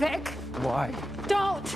Why? Don't!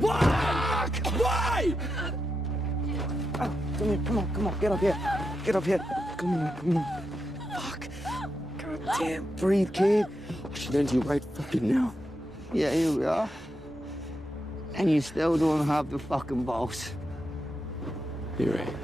Why? Why? Oh, come here, come on, come on, get up here. Get up here. Come on, come on. Fuck. God damn. Breathe, kid. I should end you right fucking now. Yeah, here we are. And you still don't have the fucking balls. You're right.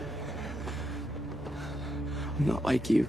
I'm not like you.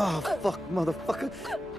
Oh, fuck, motherfucker.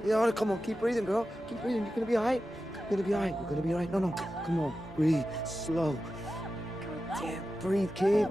Yeah, come on, keep breathing, girl. Keep breathing. You're gonna be all right. You're gonna be all right. You're gonna be all right. No, no. Come on, breathe. Slow. God damn. Breathe, kid.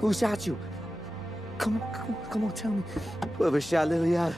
Who shot you? Come on, come on, come on, tell me. Whoever shot Liliana,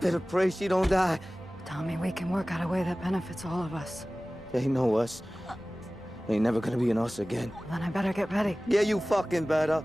better pray she don't die. Tommy, we can work out a way that benefits all of us. They know us. They ain't never gonna be an us again. Then I better get ready. Yeah, you fucking better.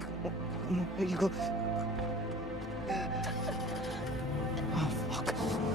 Come on, come on, here you go.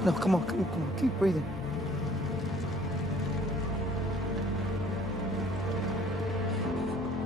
No, come on, come on, come on. Keep breathing.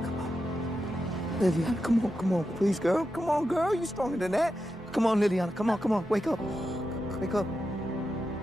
Come on. Liliana, come on, come on, please, girl. Come on, girl. You stronger than that. Come on, Liliana. Come on, come on. Wake up. Wake up.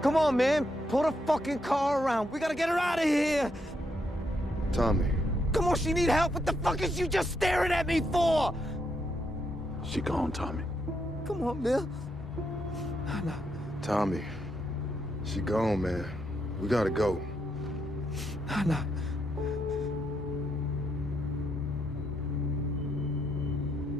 Come on, man. Pull the fucking car around. We gotta get her out of here. Tommy, Come on, she need help. What the fuck is you just staring at me for? she gone, Tommy. Come on, Bill. Nah, nah. Tommy, she gone, man. We gotta go. Nah.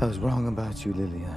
I was wrong about you, Lillian.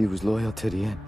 You was loyal to the end.